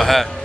Aham.